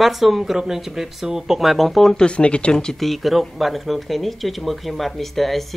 បាទសូមគោរពនឹងជម្រាបសួរពុកម៉ែបងប្អូនទស្សនិកជនជាទីគោរពបាទនៅក្នុងថ្ងៃនេះជួយជាមួយខ្ញុំបាទ Mr. IC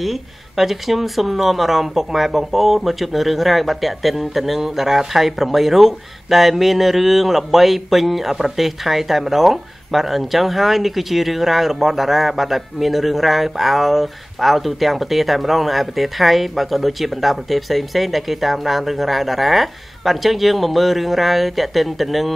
បាទជាខ្ញុំសូមនាំអារម្មណ៍ពុកម៉ែបងប្អូនមកជួបនៅរឿងរ៉ាវបាទតាក់ទិនទៅនឹងតារាថៃ8រូបដែលមានរឿងល្បីពេញប្រទេសថៃតែម្ដងបាទអញ្ចឹងហើយនេះគឺជារឿងរ៉ាវរបស់តារាបាទដែលមានរឿងរ៉ាវផ្អើលផ្អើលទូទាំងប្រទេសតែម្ដងនៅឯប្រទេសថៃបាទក៏ដូចជាបណ្ដាប្រទេសផ្សេងផ្សេងដែលគេតាមដានរឿងរ៉ាវតារា បាទអញ្ចឹងយើងមកមើលរឿងរ៉ាវតាក់ទិនទៅនឹង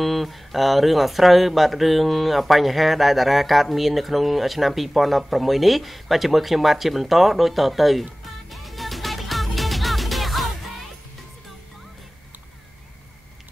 រឿងអាស្រូវបាទរឿងបញ្ហាដែលតារាកើតមាននៅក្នុងឆ្នាំ2016នេះបាទជាមួយខ្ញុំបាទជាបន្តដូចតទៅ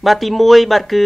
បាទទី1បាទគឺ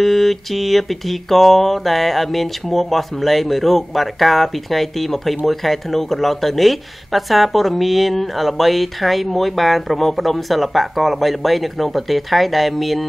ជាពិធីករដែលមានឈ្មោះបោះសម្លេងមួយរូបបាទកាលពីថ្ងៃទី21ខែធ្នូកន្លងទៅនេះបាទសារព័ត៌មានល្បីថៃមួយបានប្រមូលផ្ដុំសិល្បករល្បីៗនៅក្នុងប្រទេសថៃដែលមាន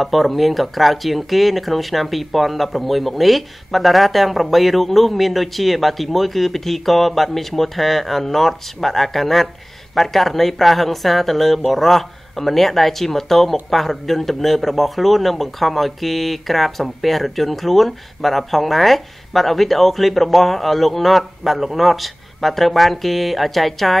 ព័ត៌មានក៏ក្រៅជាងគេនៅក្នុងឆ្នាំ2016មកនេះបាទតារាទាំង8រូបនោះមានដូចជាបាទទី1គឺពិធីករបាទមានឈ្មោះថា Not បាទអាកាណាត់បាទករណីប្រើហិង្សាទៅលើបរោះ ម្នាក់ដែលជិះម៉ូតូមកប៉ះរថយន្តទំនើបរបស់ខ្លួននិងបង្ខំឲ្យគេក្រាបសំពះរថយន្តខ្លួនបាទអផងដែរបាទវីដេអូឃ្លីបរបស់លោក Not បាទលោក Not បាទត្រូវបានគេចែកចាយ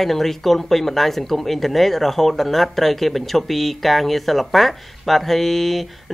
និងរិះគន់ពេញបណ្ដាញសង្គមអ៊ីនធឺណិតរហូតដល់ណាត់ត្រូវគេបញ្ឈប់ពីការងារសិល្បៈបាទហើយ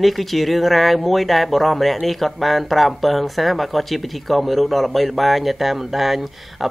នេះគឺជារឿងរ៉ាវមួយដែលបរិសម្នាក់នេះគាត់បានប្រាអំពើហិង្សាបាទគាត់ជាពិធីករមួយរូបដ៏ល្បីល្បាញនៅតាមបណ្ដាញ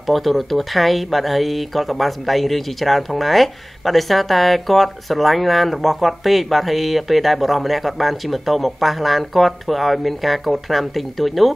ប៉ុស្តិ៍ទូរទស្សន៍ថៃបាទហើយគាត់ក៏បានសម្ដែងរឿងជាច្រើនផងដែរបាទដោយសារតែគាត់ស្រឡាញ់ឡានរបស់គាត់ពេកបាទហើយពេលដែលបរិសម្នាក់គាត់បានជិះម៉ូតូមកប៉ះឡានគាត់ធ្វើឲ្យមានការកោតថ្នាំតិចតួចនោះ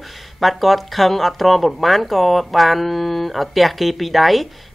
បាទគាត់ខឹងអត់ទ្រាំប៉ុន្មានក៏បានទះគេពីដៃ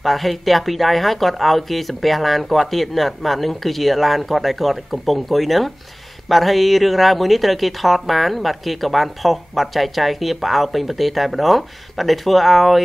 បាទហើយទះពីដៃហើយគាត់ឲ្យគេសំពះឡានគាត់ទៀតណាបាទនឹងគឺជាឡានគាត់ដែលគាត់កំពុងអង្គុយហ្នឹងបាទហើយរឿងរ៉ាវមួយនេះត្រូវគេថតបានបាទគេក៏បានផុសបាទចែកចាយគ្នាផ្អើលពេញប្រទេសតែម្ដងបាទដែលធ្វើឲ្យ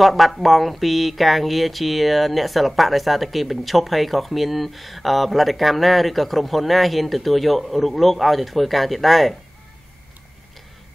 គាត់បាត់បង់ពីការងារជាអ្នកសិល្បៈដោយសារតែគេបញ្ឈប់ហើយក៏គ្មានផលិតកម្មណាឬក៏ក្រុមហ៊ុនណាហ៊ានទទួលយករូបលោកឲ្យទៅធ្វើការទៀតដែរ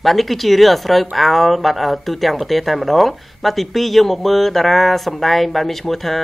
បាទនេះគឺជារឿងអាស្រូវផ្អើលបាទទូទាំងប្រទេសតែម្ដង បាទទី2យើងមកមើលតារាសម្ដែងបាទមានឈ្មោះថា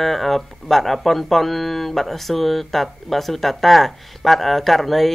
បាទប៉ុនប៉ុនបាទស៊ូតាបាទស៊ូតាតា បាទករណី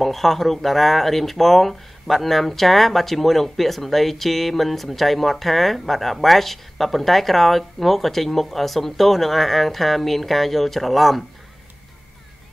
បង្ហោះរូបតារារៀមច្បងបាទណាំចាបាទជាមួយនឹងពាក្យសម្ដីជេរមិនសំចៃមាត់ថាបាទ bash បាទប៉ុន្តែក្រោយមកក៏ចេញមុខសុំទោសនិងអះអាងថាមានការយល់ច្រឡំ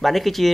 បាទនេះគឺជា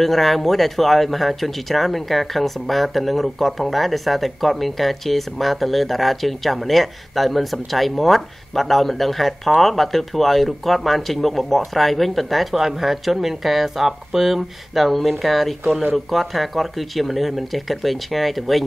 រឿងរ៉ាវមួយដែលធ្វើឲ្យមហាជនជាច្រើនមានការខឹងសម្បាទៅនឹងរូបគាត់ផងដែរដោយសារតែគាត់មានការជេរសម្បាទៅលើតារាជើងចាស់ម្នាក់ដោយមិនសំចៃមាត់បាទដោយមិនដឹងហេតុផលបាទទើបធ្វើឲ្យរូបគាត់បានចេញមុខមកបកស្រាយវិញប៉ុន្តែធ្វើឲ្យមហាជនមានការស្អប់ខ្ពើមដែលមានការរិះគន់រូបគាត់ថាគាត់គឺជាមនុស្សមិនចេះគិតវែងឆ្ងាយទៅវិញ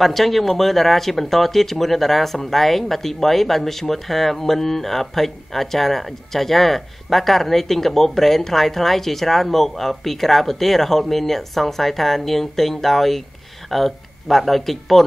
បាទអញ្ចឹងយើងមកមើលតារាជាបន្តទៀតជាមួយនឹងតារាសម្ដែងបាទទី3បាទមានឈ្មោះថាមិនពេជ្រអាចារ្យចាយាបាទករណីទិញកាបូ brand ថ្លៃថ្លៃជាច្រើនមកពីក្រៅប្រទេសរហូតមានអ្នកសង្ស័យថានាងទិញដោយបាទដោយកិច្ចពុន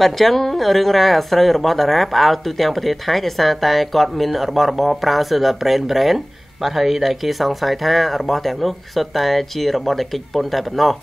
បាទអញ្ចឹងរឿងរ៉ាវអាស្រូវរបស់តារាផ្អើលទូទាំងប្រទេសថៃដោយសារតែគាត់មានរបស់របរប្រើសិល្បៈ brand brand បាទហើយដែលគេសង្ស័យថារបស់ទាំងនោះសុទ្ធតែជារបស់ដែលកិច្ចពុនតែប៉ុណ្ណោះ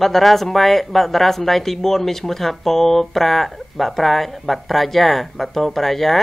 បាទតារាសម្បែបាទតារាសម្ដែងទី4មានឈ្មោះថាពោប្រាបាទប្រាបាទប្រាយាបាទពោប្រាយា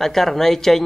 បាទករណីចេញ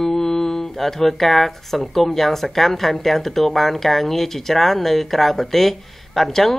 ធ្វើការសង្គមយ៉ាងសកម្មថែមទាំងទទួលបានការងារជាច្រើននៅក្រៅប្រទេសបាទអញ្ចឹង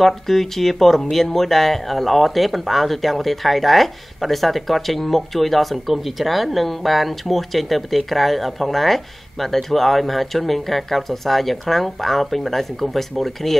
គាត់គឺជាព័ត៌មានមួយដែលល្អទេប៉ុន្តែផ្អើលទៅទាំងប្រទេសថៃដែរបាទដោយសារតែគាត់ចេញមុខជួយដល់សង្គមជាច្រើននិងបានឈ្មោះចេញទៅប្រទេសក្រៅផងដែរបាទដែលធ្វើឲ្យមហាជនមានការកោតសរសើរយ៉ាងខ្លាំងផ្អើលពេញបណ្ដាញសង្គម Facebook ដូចគ្នា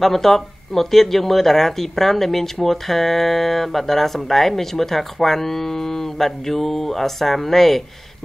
បាទបន្ទាប់មកទៀតយើងមើលតារាទី5ដែលមានឈ្មោះថាបាទតារាសម្ដែងមានឈ្មោះថាខ្វាន់បាទយូអាសាមណេ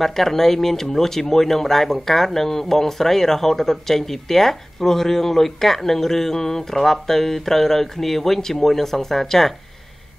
បាទករណីមានចំនួនជាមួយនឹងម្ដាយបង្កើតនិងបងស្រីរហូតរត់ចេញពីផ្ទះព្រោះរឿងលុយកាក់និងរឿងត្រឡប់ទៅត្រូវរើគ្នាវិញជាមួយនឹងសង្សារចាស់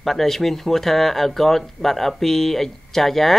បាទដែលឈ្មោះឈ្មោះថា Gold បាទពីចាយា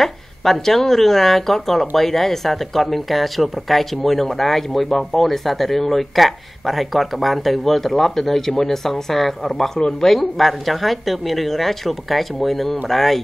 បាទអញ្ចឹងរឿងរ៉ាវគាត់ក៏ល្បីដែរដោយសារតែគាត់មានការឆ្លោះប្រកែកជាមួយនឹងម្ដាយជាមួយបងប្អូនដោយសារតែរឿងលុយកាក់បាទហើយគាត់ក៏បានទៅវិលត្រឡប់ទៅនៅជាមួយនឹងសង្សាររបស់ខ្លួនវិញ បាទអញ្ចឹងហើយទើបមានរឿងរ៉ាវឆ្លោះប្រកែកជាមួយនឹងម្ដាយ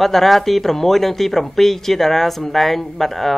បាទតារាទី6និងទី7ជាតារាសម្ដែងបាទអឺ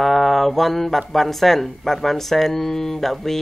វ៉ាន់បាទវ៉ាន់សែនបាទវ៉ាន់សែនដាវី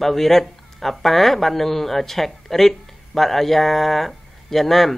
បាទវីរិតអាប៉ាបាទនឹងឆែករីតបាទអាយ៉ា យ៉ាណាម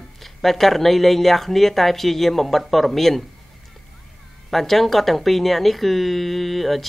បាទករណីលេងលះគ្នាតែព្យាយាមបំបិតព័ត៌មាន បាទអញ្ចឹងគាត់ទាំងពីរនាក់នេះគឺ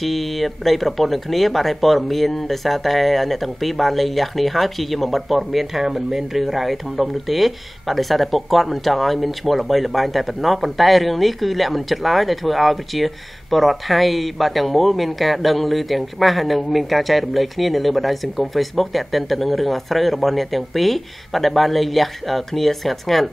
ជាប្តីប្រពន្ធនឹងគ្នាបាទឲ្យព័ត៌មានដោយសារតែអ្នកទាំងពីរបានលែងលះគ្នាហើយព្យាយាមបំបត្តិព័ត៌មានថាមិនមែនរឿងរ៉ាវអីធំដុំនោះទេបាទដោយសារតែពួកគាត់មិនចង់ឲ្យមានឈ្មោះល្បីល្បាញតែប៉ុណ្ណោះប៉ុន្តែរឿងនេះគឺលាក់មិនចិត្តឡើយដែលធ្វើឲ្យប្រជាពលរដ្ឋថៃបាទទាំងមូលមានការដឹងឮទាំងច្បាស់ហើយនឹងមានការចែករំលែកគ្នានៅលើបណ្ដាញសង្គម Facebook តាក់ទិនទៅនឹងរឿងអាស្រូវរបស់អ្នកទាំងពីរបាទដែលបានលែងលះគ្នាស្ងាត់ស្ងាត់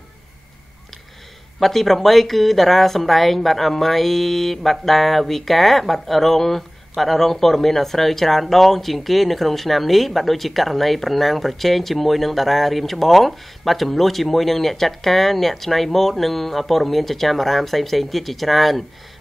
បាទទី8គឺតារាសម្ដែងបាទអាម៉ៃបាទដាវីកាបាទរងបាទរងព័ត៌មានអាស្រូវច្រើនដងជាងគេនៅក្នុងឆ្នាំនេះបាទដូចជាករណីប្រណាំងប្រជែងជាមួយនឹងតារារៀមច្បងបាទចំនួនជាមួយនឹងអ្នកចាត់ការអ្នកច្នៃម៉ូដនិងព័ត៌មានចចាមអារាមផ្សេងផ្សេងទៀតជាច្រើន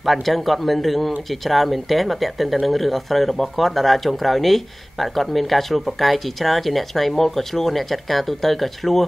បាទអញ្ចឹងគាត់មានរឿងជាច្រើនមែនទែនបាទតេតិនទៅនឹងរឿងអាស្រូវរបស់គាត់តារាចុងក្រោយនេះបាទគាត់មានការឆ្លោះប្រកែកជាច្រើនជាអ្នកច្នៃម៉ូដក៏ឆ្លោះអ្នកចាត់ការទូទៅក៏ឆ្លោះ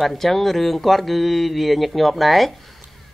បាទអញ្ចឹងរឿងគាត់គឺវាញឹកញាប់ដែរ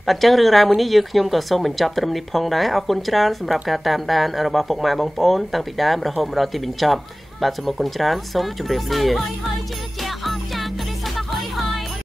បាទអញ្ចឹងរឿងរ៉ាវមួយនេះយើងខ្ញុំក៏សូមបញ្ចប់ត្រឹមនេះផងដែរអរគុណច្រើនសម្រាប់ការតាមដានរបស់ពុកម៉ែបងប្អូនតាំងពីដើមរហូតមកដល់ទីបញ្ចប់បាទសូមអរគុណច្រើនសូមជម្រាបលា